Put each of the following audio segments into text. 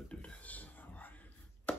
gotta do this. All right.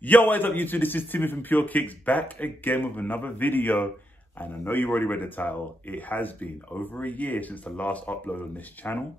Yo, what's up YouTube? This is Timmy from Pure Kicks back again with another video. And I know you already read the title. It has been over a year since the last upload on this channel.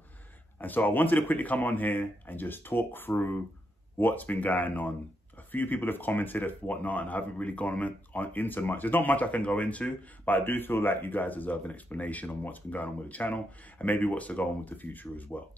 And so I wanted to quickly come on here and just talk through what's been going on. A few people have commented and whatnot, and I haven't really gone on, into much. There's not much I can go into, but I do feel like you guys deserve an explanation on what's been going on with the channel and maybe what's to go on with the future as well.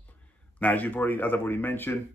Now, as you've already, as I've already mentioned,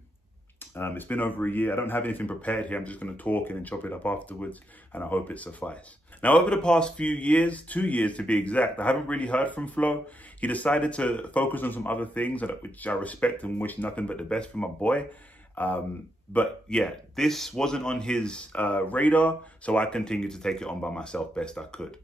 um, it's been over a year. I don't have anything prepared here. I'm just going to talk and then chop it up afterwards, and I hope it suffices. Now, over the past few years, two years to be exact, I haven't really heard from Flo. He decided to focus on some other things, which I respect and wish nothing but the best for my boy. Um, but yeah, this wasn't on his uh, radar, so I continued to take it on by myself best I could.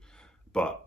But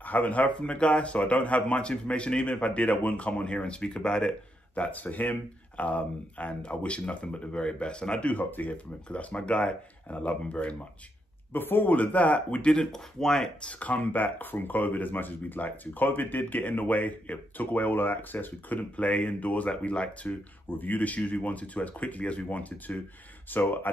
I haven't heard from the guy, so I don't have much information. Even if I did, I wouldn't come on here and speak about it. That's for him. Um, and I wish him nothing but the very best. And I do hope to hear from him because that's my guy and I love him very much. Before all of that, we didn't quite come back from COVID as much as we'd like to. COVID did get in the way. It took away all our access. We couldn't play indoors like we like to, review the shoes we wanted to as quickly as we wanted to. So I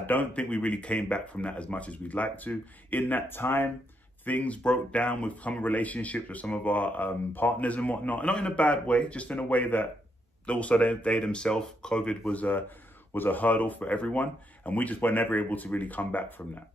don't think we really came back from that as much as we'd like to. In that time, things broke down with some relationships with some of our um, partners and whatnot. Not in a bad way, just in a way that also they, they themselves, COVID was a, was a hurdle for everyone. And we just were never able to really come back from that.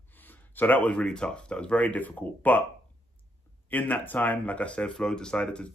So that was really tough. That was very difficult. But in that time, like I said, Flo decided to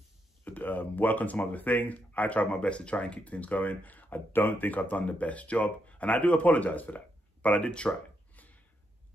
um, work on some other things. I tried my best to try and keep things going. I don't think I've done the best job. And I do apologize for that. But I did try.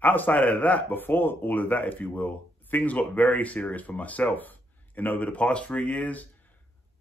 Outside of that, before all of that, if you will, things got very serious for myself. And over the past three years,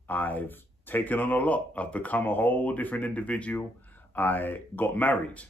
I've taken on a lot. I've become a whole different individual. I got married.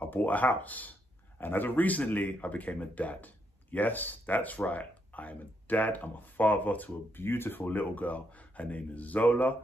I bought a house. And as of recently, I became a dad. Yes, that's right. I am a dad. I'm a father to a beautiful little girl. Her name is Zola.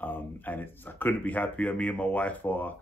Um, and it's, I couldn't be happier. Me and my wife are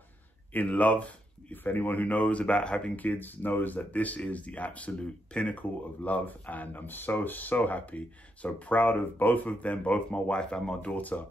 in love. If anyone who knows about having kids knows that this is the absolute pinnacle of love. And I'm so, so happy, so proud of both of them, both my wife and my daughter.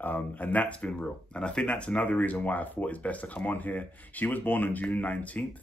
Um, and that's been real. And I think that's another reason why I thought it's best to come on here. She was born on June 19th.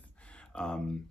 Um,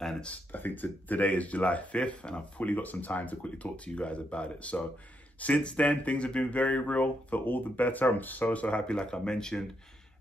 and it's I think today is July 5th and I've probably got some time to quickly talk to you guys about it. So since then, things have been very real for all the better. I'm so, so happy, like I mentioned.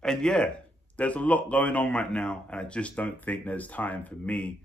And yeah, there's a lot going on right now. And I just don't think there's time for me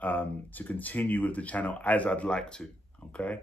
um, to continue with the channel as I'd like to, okay?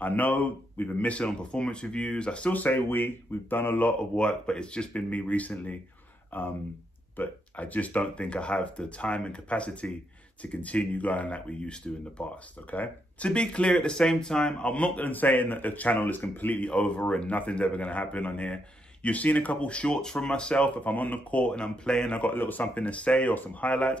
I know we've been missing on performance reviews. I still say we, we've done a lot of work, but it's just been me recently. Um, but I just don't think I have the time and capacity to continue going like we used to in the past, okay? To be clear at the same time, I'm not to saying that the channel is completely over and nothing's ever going to happen on here. You've seen a couple shorts from myself. If I'm on the court and I'm playing, I've got a little something to say or some highlights,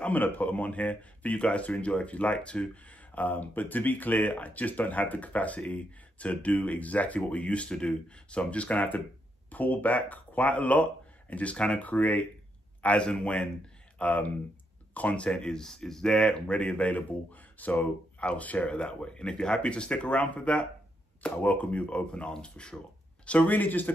I'm going to put them on here for you guys to enjoy if you'd like to. Um, but to be clear, I just don't have the capacity to do exactly what we used to do. So I'm just going to have to pull back quite a lot and just kind of create as and when um, content is, is there and ready available. So I'll share it that way. And if you're happy to stick around for that, I welcome you with open arms for sure. So really just to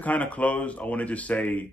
kind of close, I want to just say,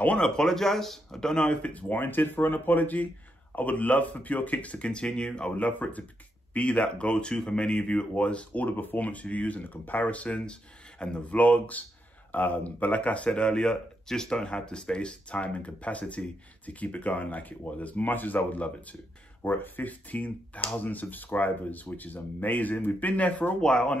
I want to apologize. I don't know if it's warranted for an apology. I would love for Pure Kicks to continue. I would love for it to be that go-to for many of you it was. All the performance reviews and the comparisons and the vlogs. Um, but like i said earlier just don't have the space time and capacity to keep it going like it was. As much as i would love it to. We're at 15,000 subscribers which is amazing. We've been there for a while and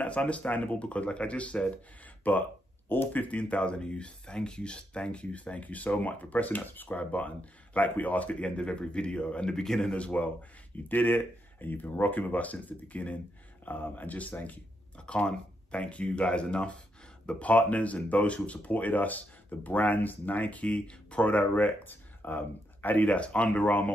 that's understandable because like i just said but all 15,000 of you, thank you, thank you, thank you so much for pressing that subscribe button like we ask at the end of every video and the beginning as well. You did it and you've been rocking with us since the beginning. Um, and just thank you. I can't thank you guys enough. The partners and those who have supported us, the brands, Nike, ProDirect, um, Adidas, Under Armour,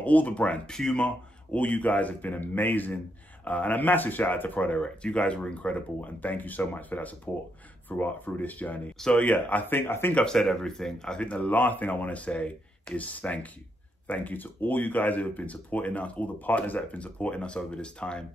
all the brands, Puma, all you guys have been amazing. Uh, and a massive shout out to ProDirect. You guys were incredible and thank you so much for that support throughout through this journey. So yeah, I think I think I've said everything. I think the last thing I want to say is thank you. Thank you to all you guys who have been supporting us, all the partners that have been supporting us over this time.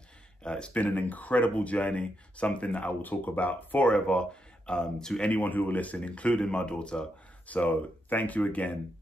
Uh, it's been an incredible journey, something that I will talk about forever um, to anyone who will listen, including my daughter. So thank you again.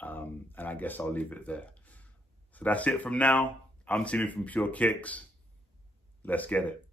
Um, and I guess I'll leave it there. So that's it from now. I'm Timmy from Pure Kicks. Let's get it.